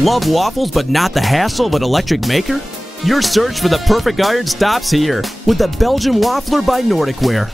Love waffles but not the hassle of an electric maker? Your search for the perfect iron stops here with the Belgian Waffler by Nordic Ware.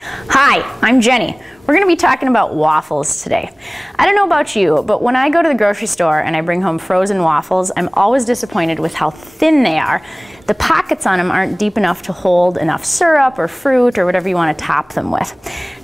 Hi, I'm Jenny. We're going to be talking about waffles today. I don't know about you, but when I go to the grocery store and I bring home frozen waffles, I'm always disappointed with how thin they are. The pockets on them aren't deep enough to hold enough syrup or fruit or whatever you want to top them with.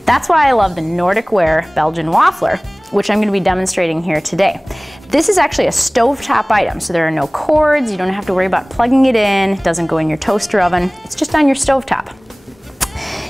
That's why I love the Nordic Ware Belgian Waffler, which I'm going to be demonstrating here today. This is actually a stovetop item, so there are no cords, you don't have to worry about plugging it in, it doesn't go in your toaster oven, it's just on your stovetop.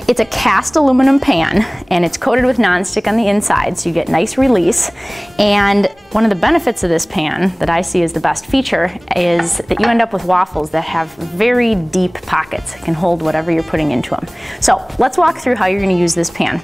It's a cast aluminum pan and it's coated with nonstick on the inside so you get nice release. And one of the benefits of this pan that I see as the best feature is that you end up with waffles that have very deep pockets. It can hold whatever you're putting into them. So let's walk through how you're gonna use this pan.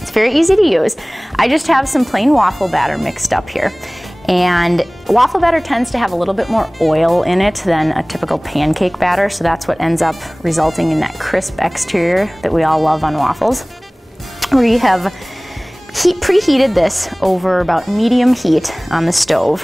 It's very easy to use. I just have some plain waffle batter mixed up here. And waffle batter tends to have a little bit more oil in it than a typical pancake batter, so that's what ends up resulting in that crisp exterior that we all love on waffles. We have heat preheated this over about medium heat on the stove,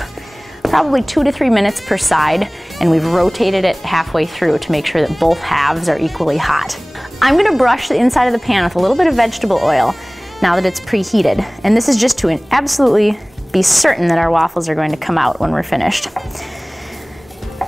probably two to three minutes per side, and we've rotated it halfway through to make sure that both halves are equally hot. I'm gonna brush the inside of the pan with a little bit of vegetable oil now that it's preheated, and this is just to absolutely be certain that our waffles are going to come out when we're finished.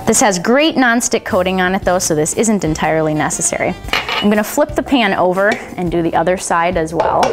This has great non-stick coating on it though, so this isn't entirely necessary. I'm gonna flip the pan over and do the other side as well.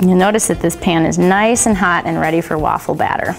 You'll notice that this pan is nice and hot and ready for waffle batter.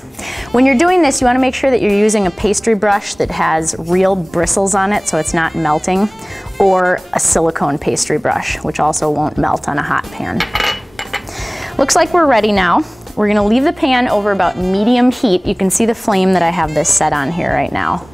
When you're doing this, you wanna make sure that you're using a pastry brush that has real bristles on it so it's not melting, or a silicone pastry brush, which also won't melt on a hot pan. Looks like we're ready now. We're gonna leave the pan over about medium heat. You can see the flame that I have this set on here right now.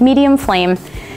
Medium flame.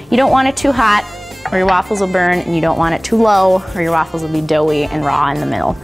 You don't want it too hot or your waffles will burn and you don't want it too low or your waffles will be doughy and raw in the middle.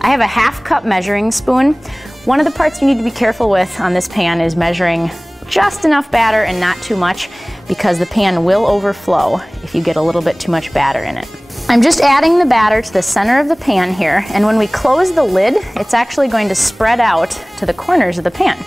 I have a half cup measuring spoon. One of the parts you need to be careful with on this pan is measuring just enough batter and not too much because the pan will overflow if you get a little bit too much batter in it. I'm just adding the batter to the center of the pan here, and when we close the lid, it's actually going to spread out to the corners of the pan.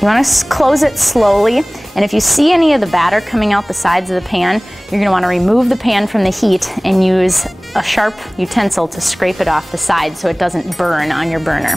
You want to close it slowly, and if you see any of the batter coming out the sides of the pan, you're going to want to remove the pan from the heat and use a sharp utensil to scrape it off the side so it doesn't burn on your burner.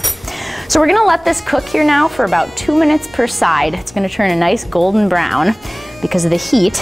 So we're going to let this cook here now for about two minutes per side. It's going to turn a nice golden brown because of the heat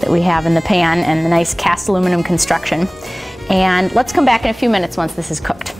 that we have in the pan and the nice cast aluminum construction. And let's come back in a few minutes once this is cooked.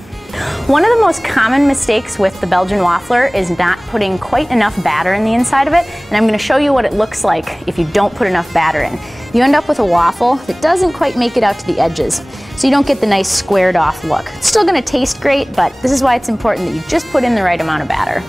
One of the most common mistakes with the Belgian waffler is not putting quite enough batter in the inside of it, and I'm gonna show you what it looks like if you don't put enough batter in. You end up with a waffle that doesn't quite make it out to the edges, so you don't get the nice squared off look. It's still gonna taste great, but this is why it's important that you just put in the right amount of batter.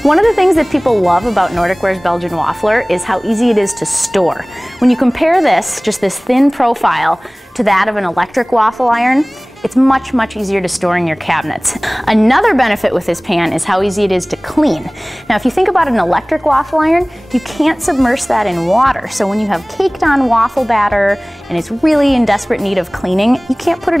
One of the things that people love about Nordic Ware's Belgian Waffler is how easy it is to store. When you compare this, just this thin profile, to that of an electric waffle iron, it's much, much easier to store in your cabinets. Another benefit with this pan is how easy it is to clean. Now, if you think about an electric waffle iron, you can't submerge that in water. So when you have caked on waffle batter and it's really in desperate need of cleaning, you can't put it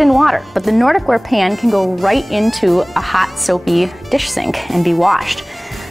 in water. But the Nordic Ware pan can go right into a hot, soapy dish sink and be washed.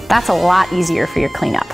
That's a lot easier for your cleanup.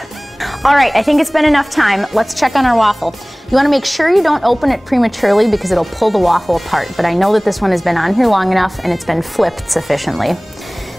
All right, I think it's been enough time. Let's check on our waffle. You wanna make sure you don't open it prematurely because it'll pull the waffle apart, but I know that this one has been on here long enough and it's been flipped sufficiently.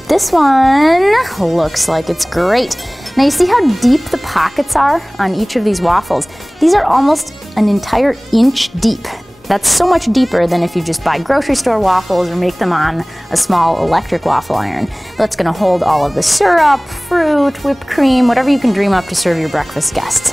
This one looks like it's great. Now you see how deep the pockets are on each of these waffles? These are almost an entire inch deep. That's so much deeper than if you just buy grocery store waffles or make them on a small electric waffle iron. That's gonna hold all of the syrup, fruit, whipped cream, whatever you can dream up to serve your breakfast guests.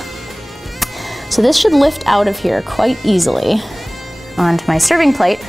So this should lift out of here quite easily onto my serving plate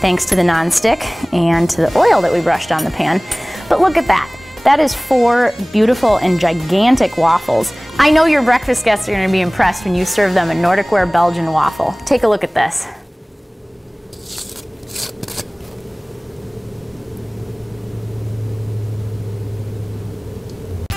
thanks to the nonstick and to the oil that we brushed on the pan. But look at that. That is four beautiful and gigantic waffles. I know your breakfast guests are gonna be impressed when you serve them a Nordic Ware Belgian waffle. Take a look at this.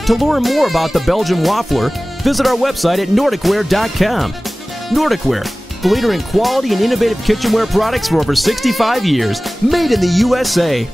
To learn more about the Belgian Waffler, visit our website at NordicWare.com. Nordicware, the leader in quality and innovative kitchenware products for over 65 years, made in the USA.